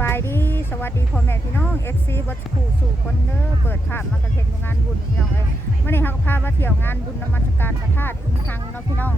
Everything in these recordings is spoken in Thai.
บายดีสวัสดีพ่อแม่พี่น้อง FC บัสคูสู่คนเด้อเปิดภาพมากระเทนงานบุญพี่น้องเลยเมื่อนี้เขาก็พามาเที่ยวงานบุญนมัสการพระธาตุอินทังเนาะพี่น้อง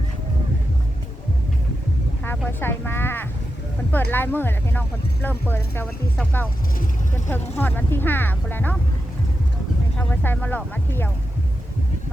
พาพอใส่มาเพิ่นเปิดลายมือแหละพี่น้องเพิ่นเริ่มเปิดตั้งแต่วันที่29จนถึงฮอดวันที่5พุ่นแหละเนาะนี่พาพอใส่มาหลอกมาเที่ยว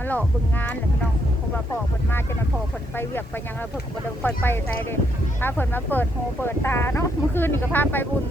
มาหล่อบึงงานแหละพี่น้องเพราะว่าพ่อเพิ่นมาจนมาพ่อเพิ่นไปเวียกไปยังแล้วเพิ่นก็บ่ได้ค่อยไปไสเด้พาเพิ่นมาเปิดหูเปิดตาเนาะเมื่อคืนนี่ก็พาไปบุญ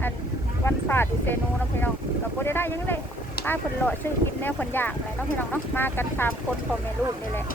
อันวันศาสตร์อุเซนเนะพี่น้องก็บ่ได้ได้ยังเลยพาเพิ่นเลาะซื้อกินแนวเพิ่นอยากแหละเนาะพี่น้องเนาะมากันสามคนพ่อแม่ลูกนี่แหละ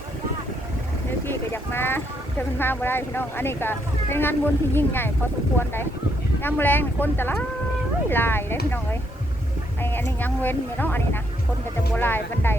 นึกพี่ก็อยากมาแต่เพิ่นมาบ่ได้พี่น้อง อันนี้ก็เป็นงานบุญที่ยิ่งใหญ่พอสมควรได้ยามมื้อแลงคนจะลายลายได้พี่น้องเอ้ยไอ้อันนี้ยังเว้นอยู่เนาะอันนี้นะคนก็จะบ่ลายบันได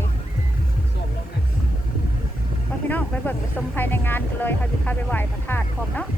พี่น้องไปเบิ่งไปชมภายในงานกันเลยเขาจะพาไปไหว้พระธาตุพร้อมเนาะ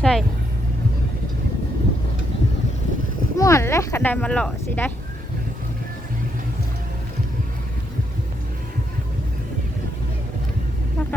ใช่ม่วนเลยขันใดมาหล่อสิได้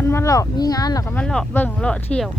นมาหลอกมีงานหรอกมาหลอกเบิ่งหลอกเที่ยว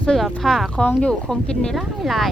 เสื้อผ้าของอยู่ของกินในหลายลาย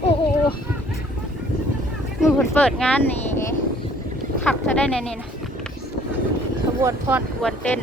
โอ้โหมือเพิ่นเปิดงานนี่ขับจะได้ในนี่นะขบวนพรขบวนเต้น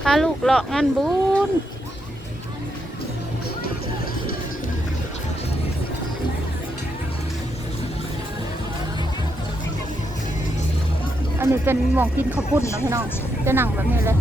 พาลูกหลอกงานบุญ นนี้เป็นหมองกินข้าวปุ้นนะพี่น้อง จะหนังแบบนี้เลย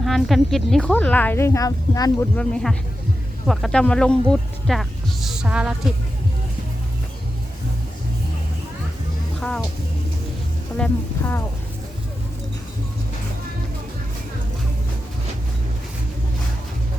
าหารกันกินนี่โคตรหลายเลยครับ งานบุญแบบนี้ค่ะพวกก็จะมาลงบุญจากสารทิศข้าว แลมข้าว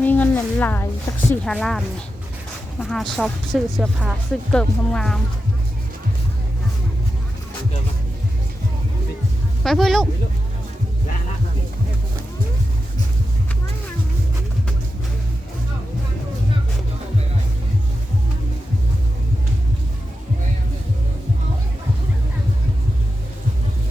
มีเงินหลายๆสักสี่ห้าล้านเนี่ยมาหาช็อปซื้อเสื้อผ้าซื้อเกิมงามๆไปเพื่อนลูก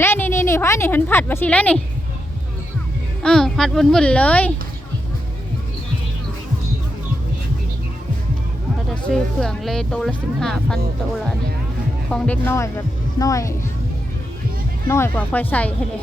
แล้วนี่นี่นี่พ่อนี่ฉันผัดมาสิแล้วนี่ เออผัดวุ่นวุ่นๆเลยเราจะซื้อเครื่องเลยโตวละสิบห้าพันโตวละนี่ของเด็กน้อยแบบน้อย น้อยกว่าพลอยใส่เลย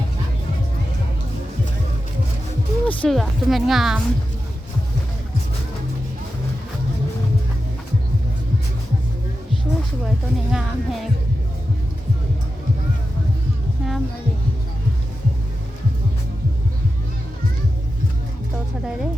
เสือจะเป็นงามสวยๆตัวนี้งามแฮง เท่าไรเด้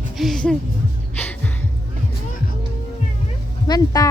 แว่นตา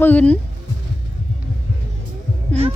ปืนอืม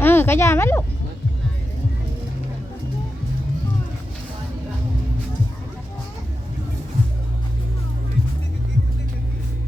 เออกระยามันลูก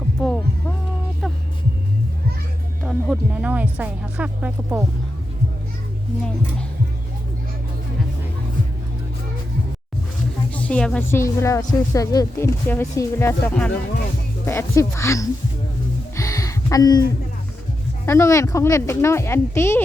กระโปรงว้าวตวตอนหุ่นน้อยๆใส่หักคักไว้กระโปรงนี่ ภาษีไปแล้วซื้อเสือยืดติ้นเสียภาษีไปแล้วสองพันแปดสิบพันอันนั้นโนเมนของเล่นเด็กน้อยอันตี้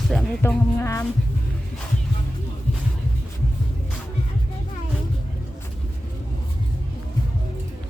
เสือมีตรงงาม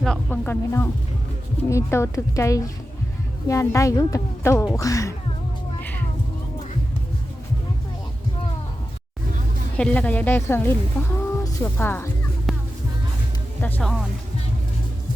เลาะเบังก่อนพี่น้อง มีโตถึกใจย่านได้รู้จักโต ห็นแล้วก็อยากได้เครื่องลิ้นก็เสื้อผ้าตาสะอ่อน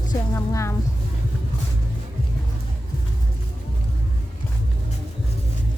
เสื้องามๆ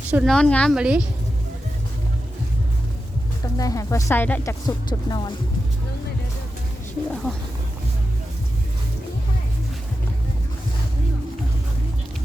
สุดนอนงามบลิต้องได้หายพอใส่ได้จากสุดสุดนอนเสื้อ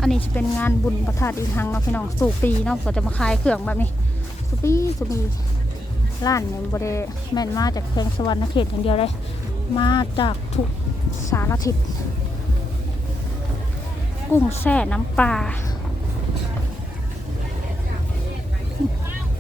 อันนี้จะเป็นงานบุญประทาดอีกครั้งเนาะพี่น้องสู่ปีเนาะก็จะมาขายเครื่องแบบนี้สุปีสุปี ร้านเนี่ยบริแม่นมาจากเครื่องสวรรค์เขตอย่างเดียวเลยมาจากทุกสารทิศกุ้งแช่น้ำปลา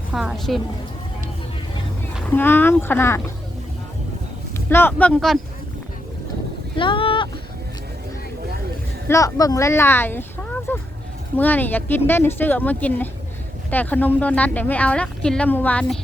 ผ้าสิ้นงามขนาด เลาะเบิ่งก่อน เลาะ เลาะเบิ่งลายๆอ้าวจ้ะเมื่อนี่อยากกินได้ในซื้อมากิน แต่ขนมโดนัทเดี๋ยวไม่เอาแล้ว กินแล้วเมื่อวานนี่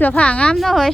เสื้อผ้างามเนาะเฮ้ย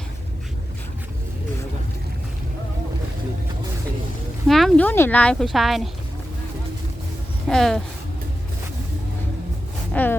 งามยุ่นี่ลายผู้ชายนี่ เออ เออ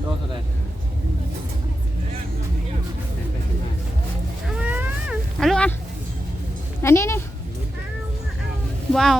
โลเท่าไรเอาลูกอะอันนี้นี่ว้าว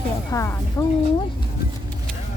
เสียผ่านโอ้ย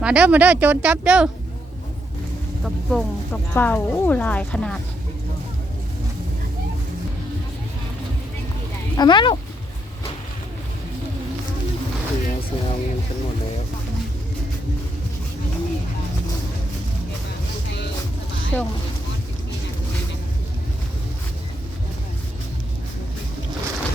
มาเด้อมาเด้อโจรจับเด้อ กระโปรงกระเป๋าอู้ลายขนาดเอามาลูกเสียเสียเอาเงินฉันหมดแล้วส่ง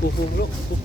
ปุ๊บปุ๊บลูกปุ๊บ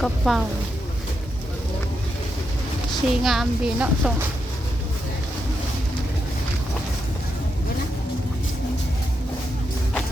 กี่พันเลขหลายกระเป๋า สีงามดีเนาะส่ง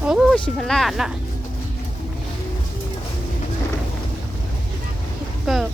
โอ้ยสิพลาดละเกิบ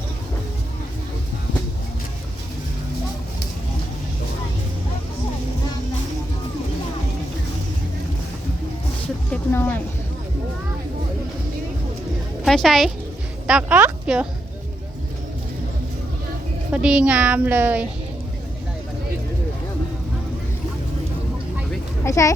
สุดเล็กน้อย ไปใส่ตักออก อยู่ พอดีงามเลยไปใส่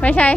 ไปใส่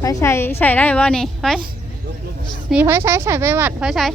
ไปใส่ใส่ได้บ่นี่ไปนี่ไปใส่ใส่ไปวัดไปใส่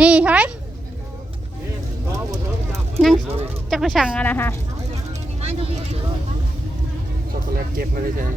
นี่ไป ยังจักรชังอะนะฮะช็อกโกแลตเก็บมาเลยใช่ไหม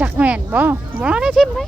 จักแม่นบ่บ่ได้ทิมไป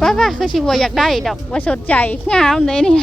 ป้าป้าคือชิบัวอยากได้ดอกว่าสนใจงามเลยนี่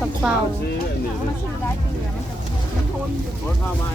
กระเป๋าซื้ออันนี้ รถผ้าใหม่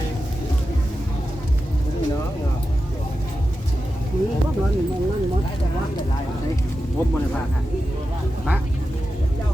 นี่เนาเนาะนี่ก็มันมันมันมันได้แต่ว่าแต่ลายเลยพบบนผ้าค่ะปะ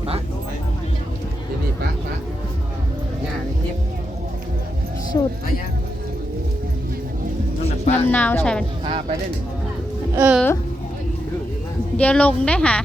ปะนี่นี่ปะปะย่านี่เก็บสุดอย่านั่นน่ะปะน้ำนาวใช่ไหมพาไปได้นี่เออ เดี๋ยวลงได้หา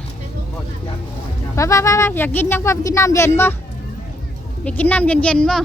พ่ะยัดพ่ะยัดไปไปไปไปอยากกินยังไปไปกินน้ำเย็นบ่อยากกินน้ำเย็นเย็นบ่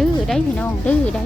ดื้อได้พี่น้องดื้อได้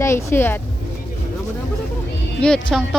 ได้เสื้อดยืดช่องโต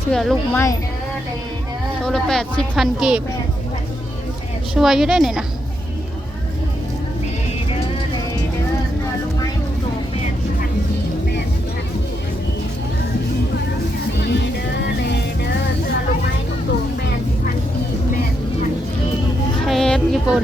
เสื้อลูกไม้โตละแปดสิบพันกีบชัวยอยู่ได้เนี่ยนะ ญี่ปุ่น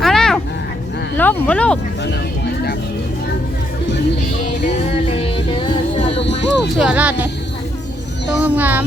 เอาแล้วอ่าล้มบ่ลูกตอนนั้นผมจับอู้เสือลาดเนี่ยตรงงาม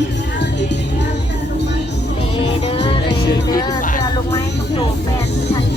ได้ซื้อที่บาทๆโ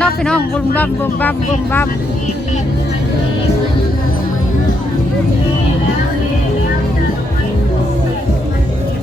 บนกันเนาะพี่น้องบุ้มบัมบุ้มบัมบุ้มบัม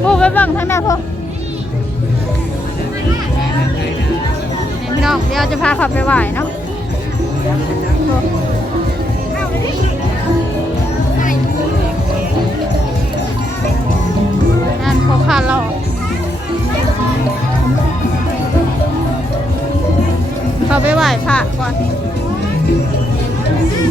เบิ่งทางหน้าพวกนี่พี่น้อง เดี๋ยวจะพาขับไปไหวเนาะนั่นพวกข้าเรา เข้าไปไหว้พระก่อน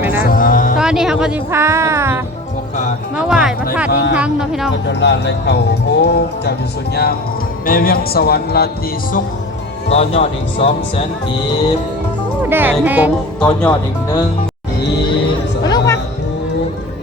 ไม่นะตอนนี้เขาก็จะพาโอกาสมาไหว้พระธาตุอีกครั้งเนาะพี่น้องพระเจาลานไรเขาโอ้เจ้าอยู่สุญญามแม่เวียงสวรรค์ลาตรีสุขต่อยอดอีกสองแสนกีบแดดแห้กงงต่อยอดอีกหนึ่งกีบเอาลูกมา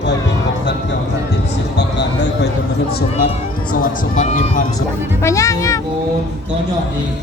ไปเป็นกับทันเก่าทันติดสิบประการเลยไปจนมนุษย์สมบัติสวรรค์สมบัตินิพพานสุขไปย่างย่างโกมต่อยอดอีก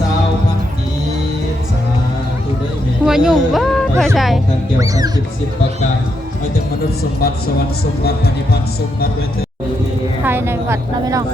สาวพันกีบสาธุได้แม่หัวยุ่งเบ้อเคยใส่ทันเกี่ยวทันติดสิบประการไปจนมนุษย์สมบัติสวรรค์สมบัตินิพพานสมบัติไว้เถิดภายในวัดเนาะพี่น้อง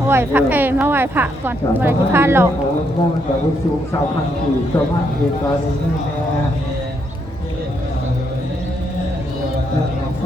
มาไหว้พระเอยมาไหว้พระก่อนมาไหว้ที่พานหลอก มองจากวิสูงสาวพันกี่ตัวมากเหตุการณ์นี้แน่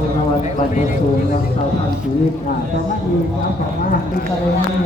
คือวันบันเทิงสูงยังสาวพันกี่อ่าแต่ไม่ดีนะแต่ว่าที่กรณี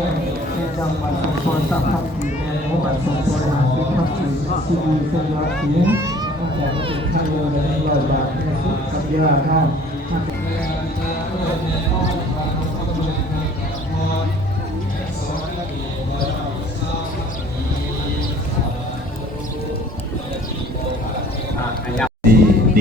ในจังหวัดสงขลาสาวพันกี่ในหมู่บ้านสงขลาที่พักกี่ที่ดีเสียยสีตั้งแต่เป็นข้าวเลยเราอยากในสุดกับยาท่าน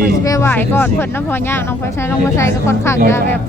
พิ่นสิไปไหว้ก่อนเพิ่นน้ำพอย่างน้องไฟใช้น้องไฟใช้ก็ค่อนข้างจะแบบ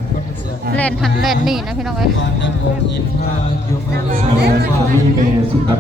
แล่นหันแล่นนี่นะพี่น้องเอ้ย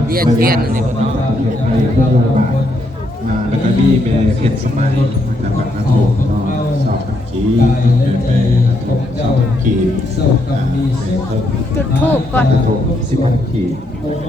เบี้ยเทียนนนี้ผมเนาะมาแล้วก็มีแม่เพชรสมัยแล้วก็นัทโทเนาะสอบขับขี่เป็นแม่นัทโทสอบขับขี่อ่าแม่เพิ่มจุดธูปก่อนนัทโทสิบพันขี่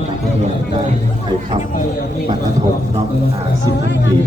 นัทโทได้ไข่คำบัตรนัทโทเนาะอ่าสิบพันขี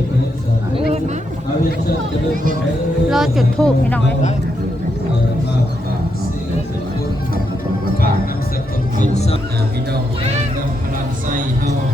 รอจุดธูปพี่น้องเอ้ยครับขอบคุณครับสักคนกินซับนะพี่น้องน้ำพลังไส้เฮาว่า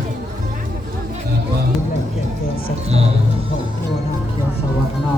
เอ่อสวัสดีนะ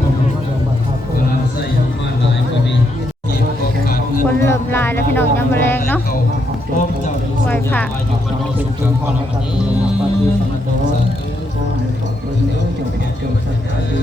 วันนี้ก็เดี๋ยวบัตรครับพลังไส้เฮามาหลายพอดีมีโอกาสคนเริ่มลายแล้วพี่น้องยามแมลงเนาะพร้ อมเจ้าอยู่ไหว้พระอยู่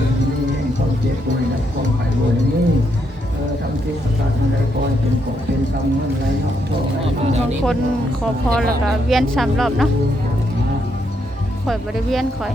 บนโลกสุขภาพดีบางคนขอพรแล้วก็เวียนสามรอบเนาะข่อยบริเวียนข่อย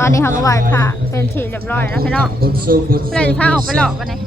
ตอนนี้เขาก็ไหว้พระเป็นที่เรียบร้อยแล้วพี่น้องบุญสู้บุญเลยจะพาออกไปหลอกกันเลย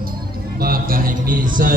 มากก็ให้มีไส้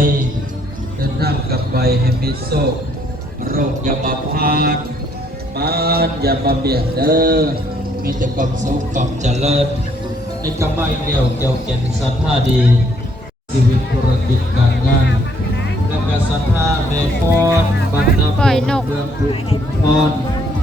เดินนั่งกลับไปให้มีโซ่โรคอย่ามาพานมานอย่ามาเบียดเด้อมีแต่ความสุขความเจริญในกำไม่เดียวเกี่ยวเกียนสัทธาดีชีวิตธุรกิจการงานและก็สัทธาแม่พรบรรณปล่อยนกเมืองบุชุมพร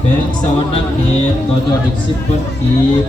แบงค์สวรรค์เขตต่อยอดอีกสิบคนกีบ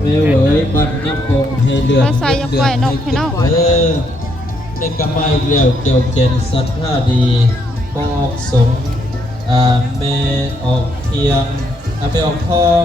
แม่เหวยบรรณพงษ์ให้เลือดว่าใส่อย่าปล่อยนกพี่น้องเออในกำไมเลี้ยวเกี่ยวเจนสัทธาดีปออกสงอ่าเมออกเทียงอ่าเมออกทอง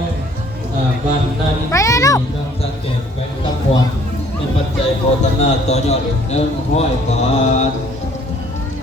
อ่าบ้านนั้นไปเลยลูกน้องตะเก็บแว้นตะควันในปัจจัยโพธนาต่อยอดอีกหนึ่งห้อยบาท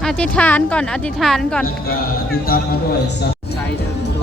อธิษฐานก่อนอธิษฐานก่อนแล้วก็ที่ตามมาด้วยสัก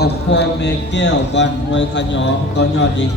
ครอบครัวเมแก้วบ้านห้วยขยองต่อยอดอีก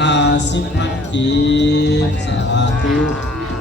ห้าสิบพันกีบสาธุ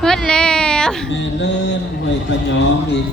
เฮ็ดแล้วแม่เล่นห้วยขยองอีก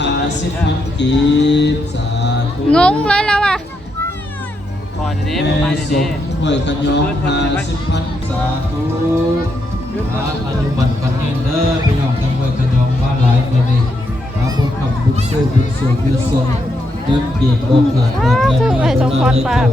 ห้าสิบพันกีบสาธุงงเลยแล้วอะแม่สมห้วยขยองห้าสิบพันสาธุอาอายุบันปันเงินเด้อพี่น้องทั้งห้วยขยองบ้านหลายคนนี่อาบุญคำบุญสู้บุญสูบุญทรงเดินเปียกบ่ขาดบ่แม่นบ่ตลอดเลย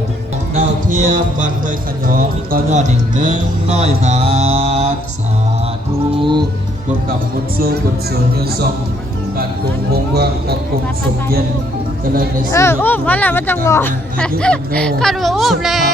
ดาวเทียมบ้านห้วยขยองต่อยอดอีกหนึ่งร้อยบาทสาธุบุญคำบุญสู้บุญสูบุญทรงบ้านกรุงวงว่างกับกรุงสมเย็นเจริญในเอสิ่องอุ้มมันแหละมันจังบอกขันว่าอุ้มเลย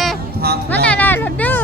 มันน่าได้รถดื้อ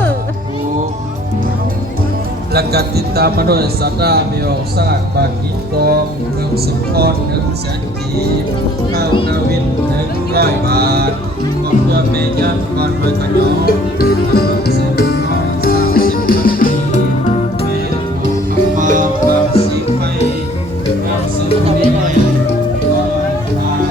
และกติดตามมาโดยสัตรามีออกซากบาทกินกองหนึ่งสิบพอนหนึ่งแสนกีบข้าวนาวินหนึ่งร้อยบาทขอบคุณเมยันก่อนไว้ขยอหนึ่ง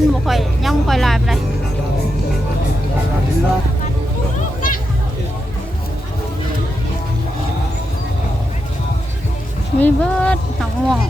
คนบ่ค่อยยังบ่ค่อยหลายไปเลยมีเบิดหนังม่วง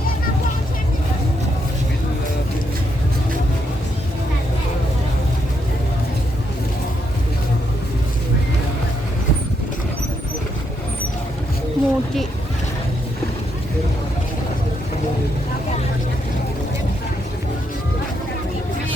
มูจิ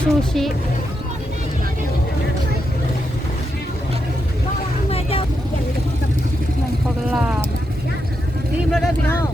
ซูชิมันฝรั่งรีบแล้วได้พี่น้อง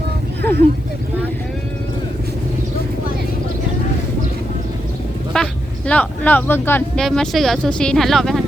ไปะเลาะเลาะเบิ่งก่อน เดี๋ยวมาซื้อเอาซูชิหันเลาะไปหัน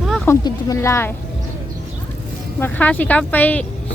อ้าของกินจะเป็นลายมาค่าสิครับไป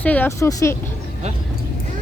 ซื้อเอาซูชิ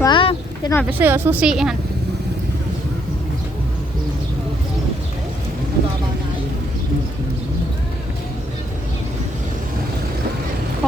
ว้าจะหน่อยไปซื้อเอาซูชิหัน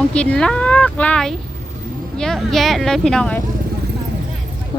ของกินลากลาย เยอะแยะเลยพี่น้องเอ้ย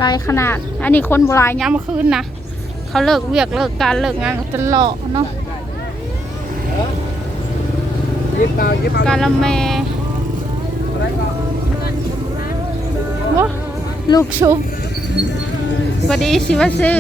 ลายขนาด อันนี้คนโบราณย้ำมาคืนนะเขาเลิกเวียกเลิกการเลิกงานจะหล่อเนาะกาละแมวะลูกชุบพอดีสิว่าซื้อ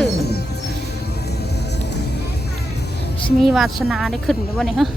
มีวาสนาได้ขึ้นหรือวะเนี่ยฮะ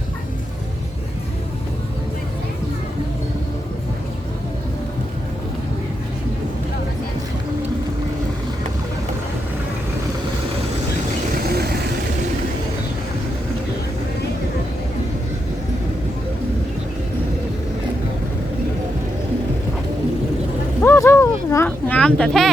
ามแต่แท้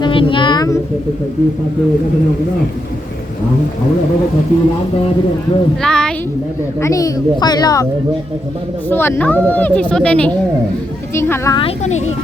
จะเป็นงามลยไม่ต้องามลาย อันนี้ค่อยหลอก ส่วนน้อยที่สุดเลยนี่จริงๆหาร้ายก็นี่อีก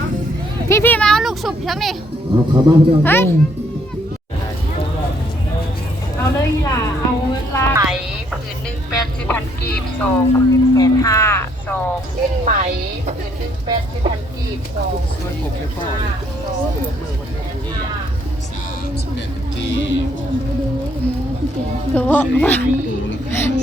พี่พี่มาเอาลูกชุบทั้งนี่เอาเข้ามาพี่น้องเฮ้ยเอาเลยค่ะ พันกีบสองผืนแสนห้าสองเส้นไหมผืนหนึ่งแปดสิบพันกีบสองผืนแสนห้าสองผืนแสนห้าก็บอก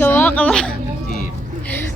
ก็บอกกันว่า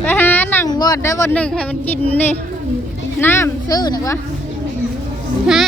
ไปหาหนังบดได้บทหนึ่งให้มันกินนี่ น้ำซื้อหนึ่งวะให้